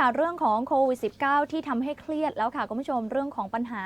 จากเรื่องของโควิด -19 ที่ทำให้เครียดแล้วค่ะคุณผู้ชมเรื่องของปัญหา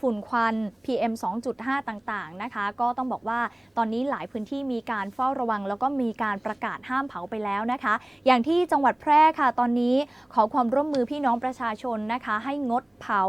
ฝุ่นควัน PM 2.5 ต่างๆ นะคะ ก็ต้องบอกว่าตอนนี้หลายพื้นที่มีการเฝ้าระวัง แล้วก็มีการประกาศห้ามเผาไปแล้วนะคะ อย่างที่จังหวัดแพร่ค่ะ ตอนนี้ขอความร่วมมือพี่น้องประชาชนนะคะ ให้งดเผา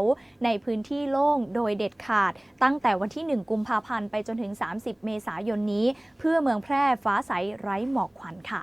ในพื้นที่โล่งโดยเด็ดขาด ตั้งแต่วันที่ 1 กุมภาพันธ์ไปจนถึง 30 เมษายนนี้ เพื่อเมืองแพร่ฟ้าใสไร้หมอกควันค่ะ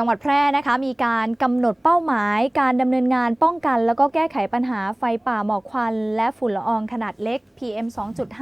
จังหวัดแพร่นะคะ มีการกำหนดเป้าหมาย การดำเนินงานป้องกัน แล้วก็แก้ไขปัญหาไฟป่าหมอกควัน และฝุ่นละอองขนาดเล็ก PM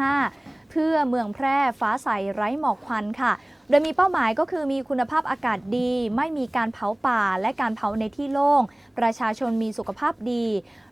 2.5 พื่อเมืองแพร่ฟ้าใสไร้หมอกควันค่ะ โดยมีเป้าหมายก็คือมีคุณภาพอากาศดี ไม่มีการเผาป่าและการเผาในที่โล่ง ประชาชนมีสุขภาพดี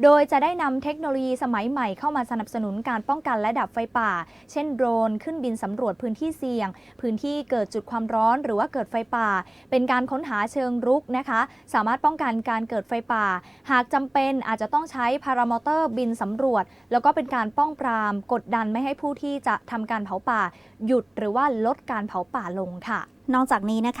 โดยจะได้นำเทคโนโลยีสมัยใหม่เข้ามาสนับสนุนการป้องกันและดับไฟป่า เช่นโดรนขึ้นบินสำรวจพื้นที่เสี่ยง พื้นที่เกิดจุดความร้อนหรือว่าเกิดไฟป่า เป็นการค้นหาเชิงรุกนะคะ สามารถป้องกันการเกิดไฟป่า หากจำเป็นอาจจะต้องใช้พารามอเตอร์บินสำรวจ แล้วก็เป็นการป้องปรามกดดันไม่ให้ผู้ที่จะทำการเผาป่า หยุดหรือว่าลดการเผาป่าลงค่ะ นอกจากนี้นะค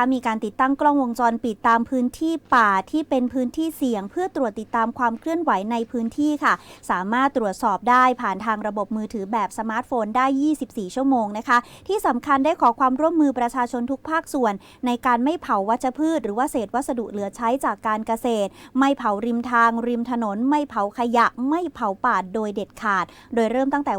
ะ มีการติดตั้งกล้องวงจรปิดตามพื้นที่ป่าที่เป็นพื้นที่เสี่ยง เพื่อตรวจติดตามความเคลื่อนไหวในพื้นที่ค่ะ สามารถตรวจสอบได้ผ่านทางระบบมือถือแบบสมาร์ทโฟนได้ 24 ชั่วโมงนะคะ ที่สำคัญได้ขอความร่วมมือประชาชนทุกภาคส่วน ในการไม่เผาวัชพืช หรือว่าเศษวัสดุเหลือใช้จากการเกษตร ไม่เผาริมทาง ริมถนน ไม่เผาขยะ ไม่เผาป่าโดยเด็ดขาด โดยเริ่มตั้งแต่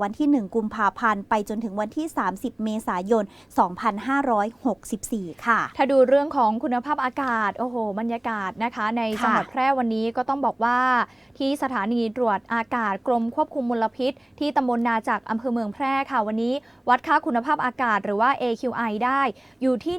วันที่ 1 กุมภาพันธ์ไปจนถึงวันที่ 30 เมษายน 2564ค่ะ ถ้าดูเรื่องของคุณภาพอากาศ โอ้โห บรรยากาศนะคะ ในจังหวัดแพร่วันนี้ก็ต้องบอกว่า ที่สถานีตรวจอากาศกรมควบคุมมลพิษ ที่ตำบลนาจากอำเภอเมืองแพร่ค่ะวันนี้ วัดค่าคุณภาพอากาศหรือว่า AQI ได้อยู่ที่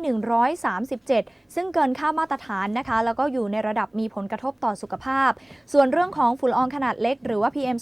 137 ซึ่งเกินค่ามาตรฐานนะคะ แล้วก็อยู่ในระดับมีผลกระทบต่อสุขภาพ ส่วนเรื่องของฝุ่นละอองขนาดเล็กหรือว่า PM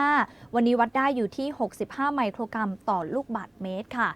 2.5 วันนี้วัดได้อยู่ที่ 65 ไมโครกรัมต่อลูกบาศก์เมตรค่ะ